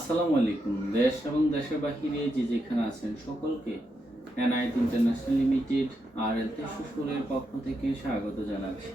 আসসালামু আলাইকুম। দেশ এবং দেশের বাহিরে যে যেখানে আছেন সকলকে এনআইটি ইন্টারন্যাশনাল লিমিটেড আর এল শ্বশুরের পক্ষ থেকে স্বাগত জানাচ্ছি।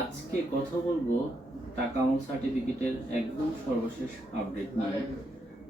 আজকে কথা বলব টাকা আমল সার্টিফিকেটের একদম সর্বশেষ আপডেট নিয়ে।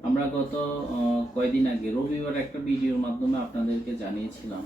আমরা গত কয়দিন আগে, রবিবার একটা ভিডিওর মাধ্যমে আপনাদেরকে জানিয়েছিলাম,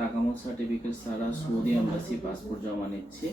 টাকা আমল সার্টিফিকেট ছাড়া সৌদি এম্বাসি পাসপোর্ট জমা নিচ্ছে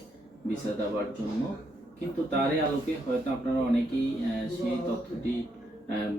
ভিসা দেওয়ার জন্য। কিন্তু তারই আলোকে হয়তো আপনারা অনেকেই সেই তথ্যটি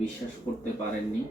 বিশ্বাস করতে পারেননি।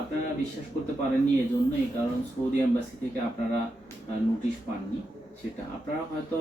আপনারা বিশ্বাস করতে পারেননি এজন্যই কারণ সৌদি এম্বাসি থেকে আপনারা নোটিশ পাননি। সেটা আপনারা হয়তো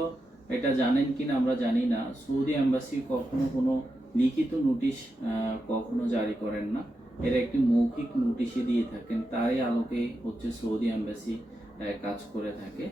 এটা জানেন কিনা আমরা জানি না। সৌদি এম্বাসি কখনো কোনো লিখিত নোটিশ কখনো জারি করেন না। এরা একটি মৌখিক নোটিশই দিয়ে থাকেন তারই আলোকে হচ্ছে সৌদি আহ, কাজ করে থাকে।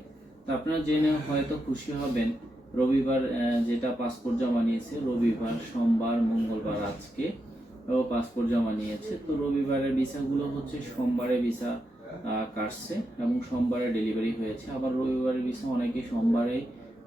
তো আপনারা জেনে হয়তো খুশি হবেন রবিবার যেটা পাসপোর্ট জমা নিয়েছে রবিবার সোমবার মঙ্গলবার আজকে। ও পাসপোর্ট জমা নিয়েছে। তো রবিবারের ভিসাগুলো হচ্ছে সোমবারে ভিসা কাটছে এবং সোমবারে ডেলিভারি হয়েছে। আবার রবিবারের ভিসা অনেকে সোমবারে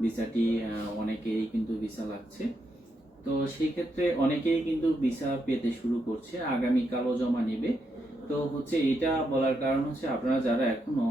ভিসাটি অনেকেই কিন্তু ভিসা লাগছে। তো সেই ক্ষেত্রে অনেকেই কিন্তু ভিসা পেতে শুরু করছে, আগামীকালও জমা নেবে। তো হচ্ছে এটা বলার কারণ হচ্ছে আপনারা যারা এখনও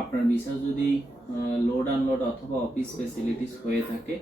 আপনার ভিসা যদি লোড আনলোড অথবা অফিস ফেসিলিটিস হয়ে থাকে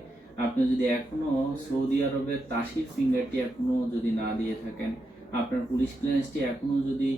আপনি যদি এখনও সৌদি আরবের তাসির ফিঙ্গারটি এখনও যদি না দিয়ে থাকেন, আপনার পুলিশ ক্লিয়ারেন্সটি এখনও যদি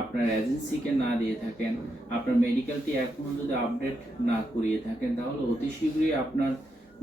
আপনার এজেন্সিকে না দিয়ে থাকেন, আপনার মেডিকেলটি এখনও যদি আপডেট না করিয়ে থাকেন, তাহলে অতি শীঘ্রই আপনার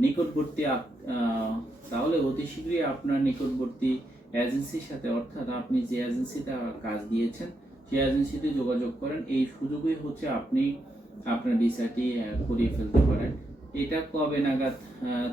নিকটবর্তী তাহলে অতি শীঘ্রই আপনার নিকটবর্তী এজেন্সির সাথে, অর্থাৎ আপনি যে এজেন্সিতে কাজ দিয়েছেন, সেই এজেন্সিতে যোগাযোগ করেন। এই সুযোগই হচ্ছে আপনি আপনার ভিসাটি করিয়ে ফেলতে পারেন। এটা কবে নাগাদ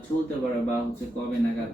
চলতে পারে বা হচ্ছে কবে নাগাদ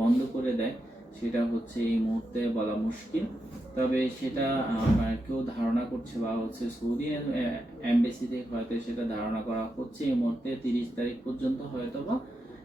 বন্ধ করে দেয়, সেটা হচ্ছে এই মুহূর্তে বলা মুশকিল। তবে সেটা কেউ ধারণা করছে বা হচ্ছে সৌদি এমবেসি থেকে হয়তো সেটা ধারণা করা হচ্ছে এই মুহূর্তে, তিরিশ তারিখ পর্যন্ত হয়তো বা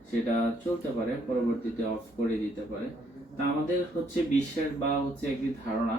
সেটা চলতে পারে, পরবর্তীতে অফ করে দিতে পারে। তা আমাদের হচ্ছে বিশ্বাস বা হচ্ছে একটি ধারণা,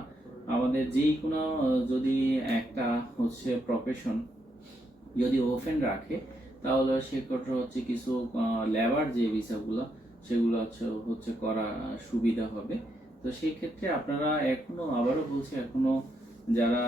আমাদের যে কোনো, যদি একটা হচ্ছে প্রফেশন যদি ওপেন রাখে তাহলে সেক্ষেত্রে হচ্ছে কিছু লেবার যে ভিসাগুলো সেগুলো হচ্ছে হচ্ছে করা সুবিধা হবে। তো সেই ক্ষেত্রে আপনারা এখনও, আবারও বলছি এখনও যারা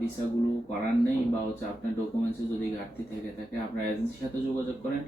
ভিসাগুলো করার নেই বা হচ্ছে আপনার ডকুমেন্টসে যদি ঘাটতি থেকে থাকে, আপনার এজেন্সির সাথে যোগাযোগ করেন।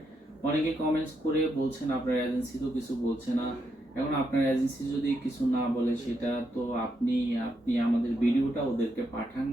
অনেকে কমেন্টস করে বলছেন, আপনার এজেন্সি তো কিছু বলছে না। এখন আপনার এজেন্সি যদি কিছু না বলে, সেটা তো আপনি আপনি আমাদের ভিডিওটা ওদেরকে পাঠান,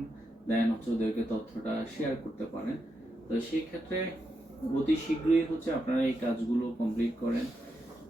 দেন হচ্ছে ওদেরকে তথ্যটা শেয়ার করতে পারেন। তো সেই ক্ষেত্রে অতি শীঘ্রই হচ্ছে আপনারা এই কাজগুলো কমপ্লিট করেন।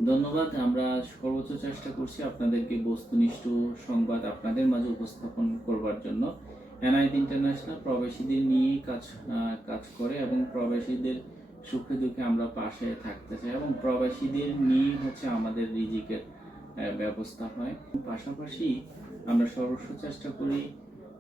ধন্যবাদ, আমরা সর্বোচ্চ চেষ্টা করছি আপনাদেরকে বস্তুনিষ্ঠ সংবাদ আপনাদের মাঝে উপস্থাপন করবার জন্য। এনআইটি ইন্টারন্যাশনাল প্রবাসীদের নিয়ে কাজ কাজ করে এবং প্রবাসীদের সুখে দুঃখে আমরা পাশে থাকতে চাই এবং প্রবাসীদের নিয়ে হচ্ছে আমাদের রিজিকের ব্যবস্থা হয়। পাশাপাশি আমরা সর্বস্ব চেষ্টা করি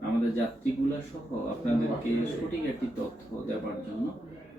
আমাদের যাত্রীগুলা সহ আপনাদেরকে সঠিক একটি তথ্য দেওয়ার জন্য।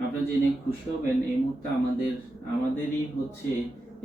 আপনারা জেনে খুশি হবেন, এই মুহূর্তে আমাদের, আমাদেরই হচ্ছে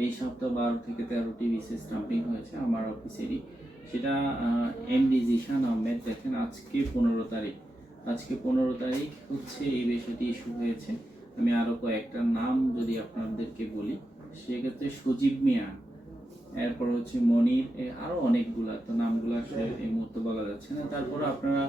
এই সপ্তাহ বারো থেকে তেরোটি বিশেষ স্টাম্পিং হয়েছে আমার অফিসেরই। সেটা এমডি জিশান আহমেদ দেখেন, আজকে পনেরো তারিখ। আজকে পনেরো তারিখ হচ্ছে এই বিষয়টি ইস্যু হয়েছে। আমি আরও কয়েকটা নাম যদি আপনাদেরকে বলি, সেক্ষেত্রে সজীব মিয়া, এরপর হচ্ছে মনির, এ আরও অনেকগুলা তো নামগুলো আসলে এই মুহূর্তে বলা যাচ্ছে না। তারপর আপনারা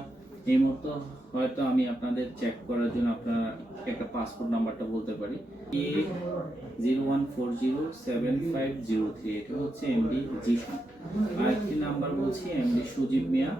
এই মুহূর্তে হয়তো আমি আপনাদের চেক করার জন্য আপনারা একটা পাসপোর্ট নাম্বারটা বলতে পারি। A zero one four zero seven five zero three এটা হচ্ছে এমডি জিশান। আরেকটি নাম্বার বলছি এমডি সুজিব মিয়া।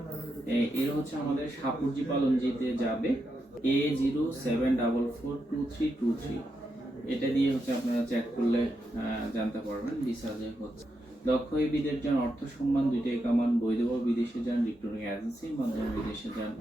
এর হচ্ছে আমাদের সাপুরজি পালনজিতে যাবে। A zero seven double four two three two three এটা দিয়ে হচ্ছে আপনারা চেক করলে জানতে পারবেন যে হচ্ছে। দক্ষ এই বিদের যান, অর্থ সম্মান দুইটাই কামান। বৈধব বিদেশে যান রিক্রুটিং এজেন্সির মাধ্যমে বিদেশে যান।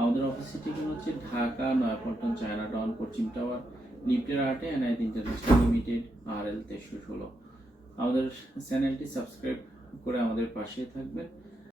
আমাদের অফিসের ঠিকানা হচ্ছে ঢাকা, নয়াপল্টন চায়না টাউন পশ্চিম টাওয়ার, লিফটের আটে এনআইট ইন্টারন্যাশনাল লিমিটেড আর এল তেইশশো ষোলো। আমাদের চ্যানেলটি সাবস্ক্রাইব করে আমাদের পাশে থাকবেন।